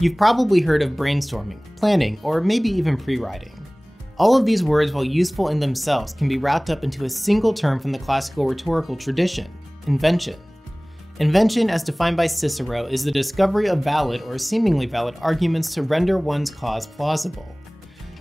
You've probably heard of brainstorming, planning, or maybe even pre-writing. All of these words, while useful in themselves, can be wrapped up into a single term from the classical rhetorical tradition, invention. Invention, as defined by Cicero, is the discovery of valid or seemingly valid arguments to render one's cause plausible.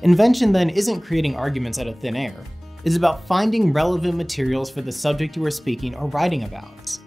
Invention then isn't creating arguments out of thin air. It's about finding relevant materials for the subject you are speaking or writing about.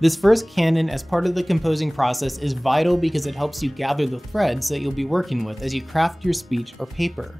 This first canon as part of the composing process is vital because it helps you gather the threads that you'll be working with as you craft your speech or paper.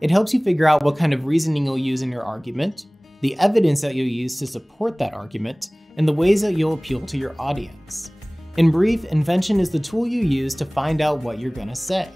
It helps you figure out what kind of reasoning you'll use in your argument, the evidence that you'll use to support that argument, and the ways that you'll appeal to your audience. In brief, invention is the tool you use to find out what you're gonna say.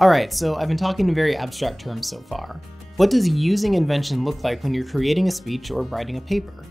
Alright, so I've been talking in very abstract terms so far. What does using invention look like when you're creating a speech or writing a paper?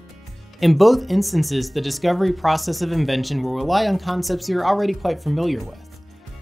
In both instances, the discovery process of invention will rely on concepts you're already quite familiar with.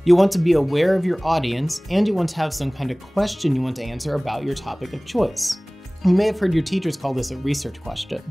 You want to be aware of your audience, and you want to have some kind of question you want to answer about your topic of choice. You may have heard your teachers call this a research question.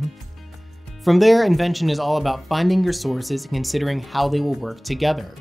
From there, invention is all about finding your sources and considering how they will work together.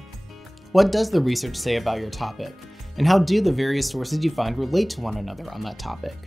What does the research say about your topic? And how do the various sources you find relate to one another on that topic?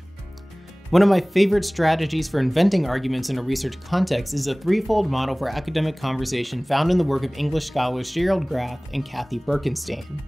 One of my favorite strategies for inventing arguments in a research context is a threefold model for academic conversation found in the work of English scholars Gerald Graff and Cathy Birkenstein.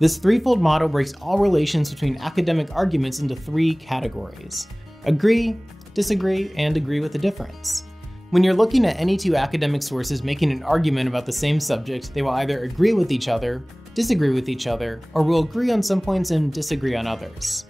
This threefold model breaks all relations between academic arguments into three categories. Agree, disagree, and agree with a difference. When you're looking at any two academic sources making an argument about the same subject, they will either agree with each other, disagree with each other, or will agree on some points and disagree on others.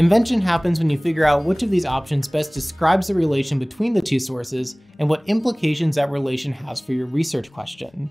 Invention happens when you figure out which of these options best describes the relation between the two sources and what implications that relation has for your research question.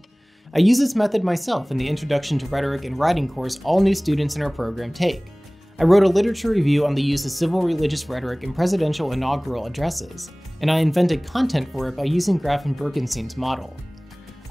I use this method myself in the Introduction to Rhetoric and Writing course all new students in our program take. I wrote a literature review on the use of civil religious rhetoric in presidential inaugural addresses, and I invented content for it by using Graff and Birkenstein's model.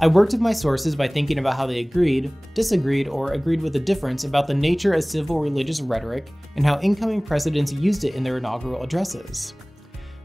I worked with my sources by thinking about how they agreed, disagreed, or agreed with a difference about the nature of civil religious rhetoric and how incoming presidents used it in their inaugural addresses.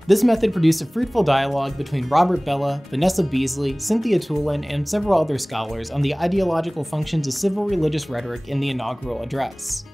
This method produced a fruitful dialogue between Robert Bellah, Vanessa Beasley, Cynthia Toolin, and several other scholars on the ideological functions of civil religious rhetoric in the inaugural address.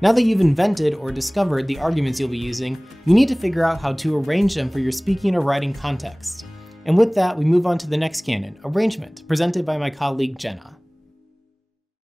Now that you've invented or discovered the arguments you'll be using, you need to figure out how to arrange them for your speaking or writing context. And with that, we move on to the next canon, arrangement, presented by my colleague Jenna.